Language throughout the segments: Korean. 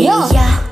예. 야!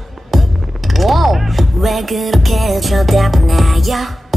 와우! 왜 그렇게 쳐다보나요?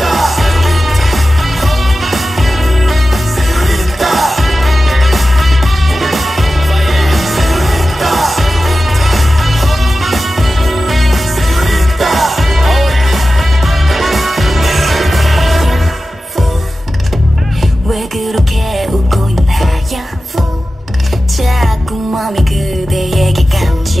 마음이 그대에게 갔죠.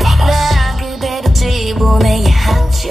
나 그대로 집어내야 하죠.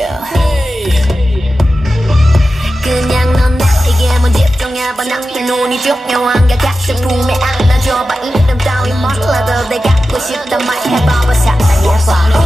그냥 넌 나에게 먼 집중해봐. 남들 눈이 중요한가 가슴 품에 안아줘봐. 이름 따위 몰라도 내가 갖고 싶단 말 해봐봐. 사랑해봐.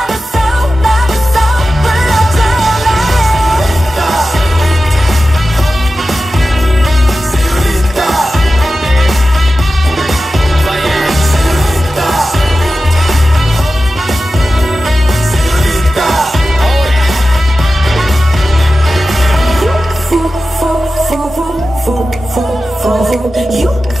You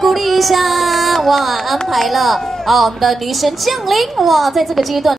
鼓励一下哇！安排了啊，我们的女神降临哇！在这个阶段。